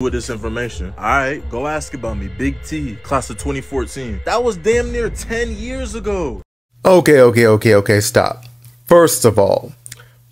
with this information. Alright, go ask about me. Big T, class of 2014. That was damn near 10 years ago. Okay, okay, okay, okay, stop. First of all,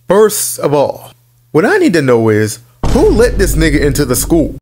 first of all, what I need to know is who let this nigga into the school?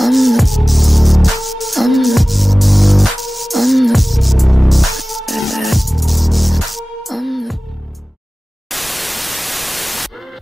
Um,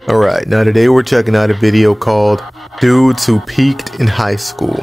Alright, now today we're checking out a video called Dudes Who Peaked in High School.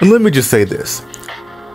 And let me just say this.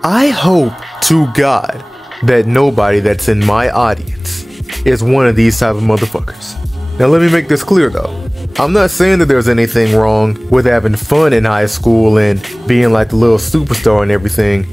I hope to God that nobody that's in my audience is one of these type of motherfuckers. Now let me make this clear though. I'm not saying that there's anything wrong with having fun in high school and being like the little superstar and everything,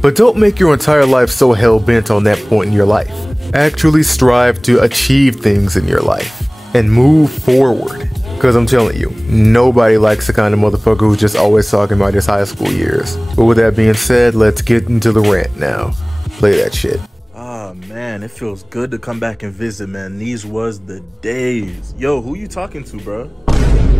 but don't make your entire life so hell bent on that point in your life. Actually strive to achieve things in your life and move forward. Because I'm telling you, nobody likes the kind of motherfucker who's just always talking about his high school years. But with that being said, let's get into the rant now. Play that shit. Ah, man, it feels good to come back and visit, man. These was the days. Yo, who you talking to, bro?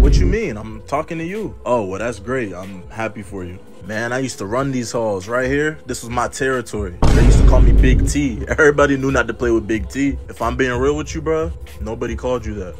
What you mean? I'm talking to you. Oh, well, that's great. I'm happy for you. Man, I used to run these halls right here. This was my territory. They used to call me Big T. Everybody knew not to play with Big T. If I'm being real with you, bro, nobody called you that.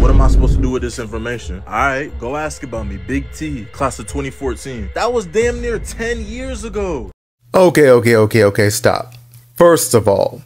What am I supposed to do with this information? All right, go ask about me. Big T, class of 2014. That was damn near 10 years ago. Okay, okay, okay, okay, stop. First of all,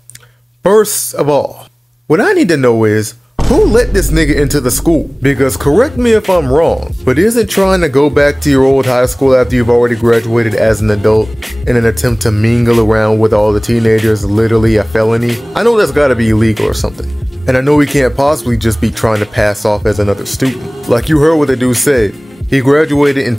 first of all, what I need to know is who let this nigga into the school? Because correct me if I'm wrong, but isn't trying to go back to your old high school after you've already graduated as an adult in an attempt to mingle around with all the teenagers literally a felony? I know that's gotta be illegal or something. And I know we can't possibly just be trying to pass off as another student. Like you heard what the dude said. He graduated in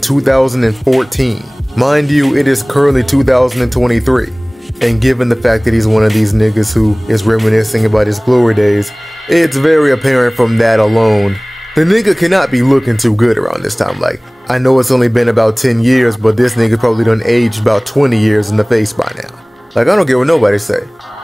2014. Mind you, it is currently 2023. And given the fact that he's one of these niggas who is reminiscing about his glory days, it's very apparent from that alone. The nigga cannot be looking too good around this time. Like, I know it's only been about 10 years, but this nigga probably done aged about 20 years in the face by now. Like, I don't care what nobody say.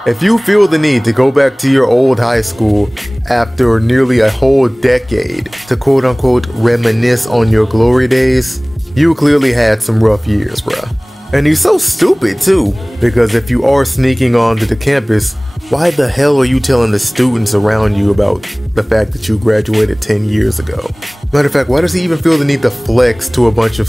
If you feel the need to go back to your old high school after nearly a whole decade to quote unquote reminisce on your glory days, you clearly had some rough years, bruh. And he's so stupid too, because if you are sneaking onto the campus, why the hell are you telling the students around you about the fact that you graduated 10 years ago? Matter of fact, why does he even feel the need to flex to a bunch of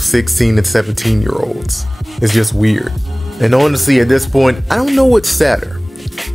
16 and 17 year olds? It's just weird. And honestly, at this point, I don't know what's sadder.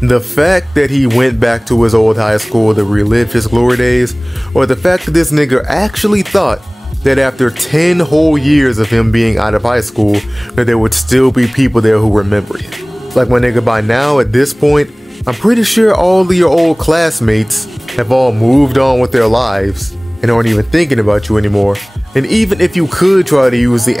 The fact that he went back to his old high school to relive his glory days, or the fact that this nigga actually thought that after 10 whole years of him being out of high school, that there would still be people there who remember him. Like my nigga, by now, at this point, I'm pretty sure all of your old classmates have all moved on with their lives and aren't even thinking about you anymore. And even if you could try to use the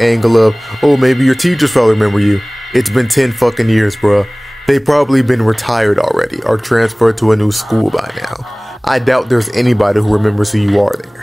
angle of, oh, maybe your teachers probably remember you, it's been 10 fucking years, bruh. They've probably been retired already or transferred to a new school by now. I doubt there's anybody who remembers who you are there.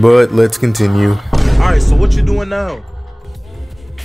But let's continue. Alright, so what you doing now?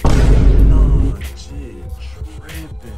Oh,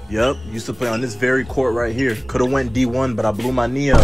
yep, used to play on this very court right here. Could have went D1, but I blew my knee out.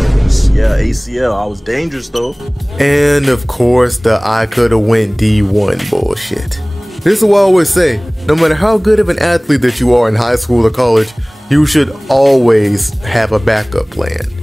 Yeah, ACL. I was dangerous though. And of course, the I could have went D1 bullshit. This is what I always say. No matter how good of an athlete that you are in high school or college, you should always have a backup plan.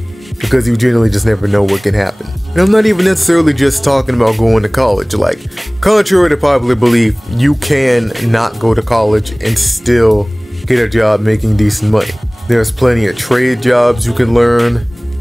Because you generally just never know what can happen. And I'm not even necessarily just talking about going to college. Like, contrary to popular belief, you can not go to college and still get a job making decent money. There's plenty of trade jobs you can learn,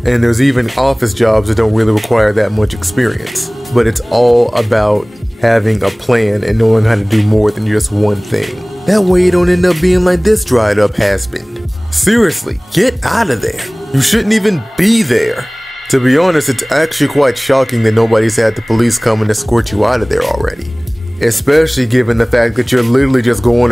and there's even office jobs that don't really require that much experience. But it's all about having a plan and knowing how to do more than just one thing. That way you don't end up being like this dried up has been. Seriously, get out of there. You shouldn't even be there. To be honest, it's actually quite shocking that nobody's had the police come and escort you out of there already. Especially given the fact that you're literally just going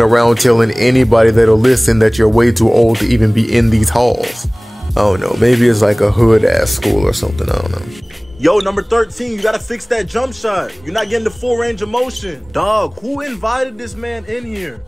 around telling anybody that'll listen that you're way too old to even be in these halls. I don't know, maybe it's like a hood ass school or something, I don't know. Yo, number 13, you gotta fix that jump shot. You're not getting the full range of motion. Dog, who invited this man in here?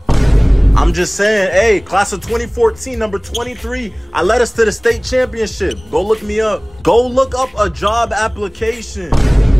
I'm just saying, hey, class of 2014, number 23, I led us to the state championship. Go look me up. Go look up a job application.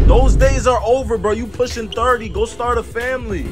Those days are over, bro. You pushing 30. Go start a family.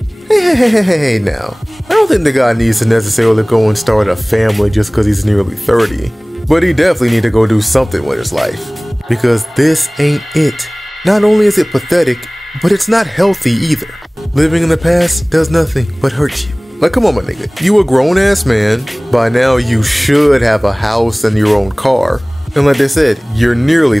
Hey, hey, hey, hey, now. I don't think the guy needs to necessarily go and start a family just because he's nearly 30. But he definitely need to go do something with his life. Because this ain't it. Not only is it pathetic, but it's not healthy either. Living in the past does nothing but hurt you. Like, come on, my nigga. You a grown ass man. By now, you should have a house and your own car. And like I said, you're nearly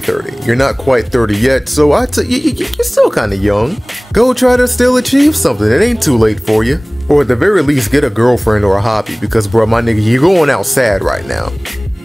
30. You're not quite 30 yet, so I'd you, you, you're still kind of young. Go try to still achieve something. It ain't too late for you. Or at the very least, get a girlfriend or a hobby because, bro, my nigga, you're going out sad right now.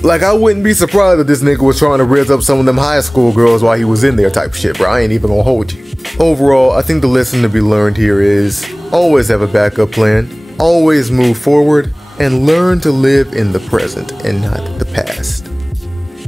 Like, I wouldn't be surprised if this nigga was trying to riz up some of them high school girls while he was in there type shit, bro. I ain't even gonna hold you. Overall, I think the lesson to be learned here is always have a backup plan, always move forward, and learn to live in the present and not the past.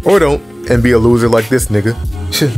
Or don't, and be a loser like this nigga.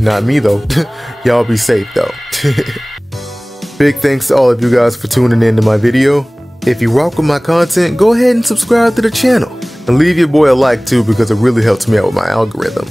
not me though. Y'all be safe though. Big thanks to all of you guys for tuning in to my video. If you rock with my content, go ahead and subscribe to the channel. And leave your boy a like too because it really helps me out with my algorithm.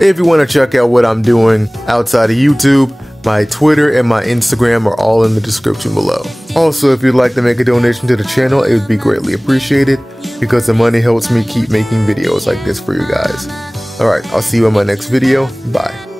If you want to check out what I'm doing outside of YouTube, my Twitter and my Instagram are all in the description below. Also, if you'd like to make a donation to the channel, it would be greatly appreciated because the money helps me keep making videos like this for you guys. Alright, I'll see you in my next video. Bye.